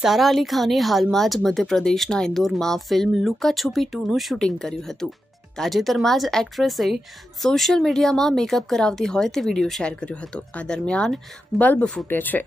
સારા અલી ખાને હાલમાં જ મધ્યપ્રદેશના ઇન્દોરમાં ફિલ્મ લુકા છુપી ટુનું શૂટિંગ કર્યું હતું. તાજેતરમાં જ એક્ટ્રેસે સોશિયલ મીડિયામાં મેકઅપ કરાવતી હોય તે વીડિયો શેર કર્યો હતો. આ દરમિયાન બલ્બ ફૂટે છે.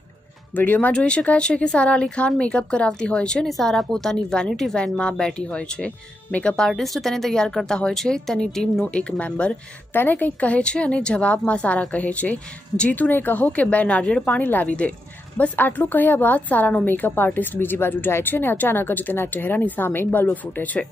વિડીયોમાં જોઈ શકાય છે કે સારા અલી ખાન મેકઅપ કરાવતી હોય છે અને સારા પોતાની વેનિટી વેનમાં બેઠી હોય છે. મેકઅપ આર્ટિસ્ટ તેને તૈયાર કરતા હોય છે. તેની ટીમનો એક મેમ્બર તેને કંઈક કહે છે અને જવાબમાં સારા કહે છે, જીતુને કહો કે બે નારિયેળ પાણી લાવી દે. બસ આટલું કહ્યા બાદ સારાનો મેકઅપ આર્ટિસ્ટ બીજી બાજુ જાય છે અને અચાનક જ તેના ચહેરાની સામે બલ્બ ફૂટે છે.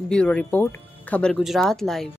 બ્યુરો રિપોર્ટ, ખબર ગુજરાત, લાઈવ.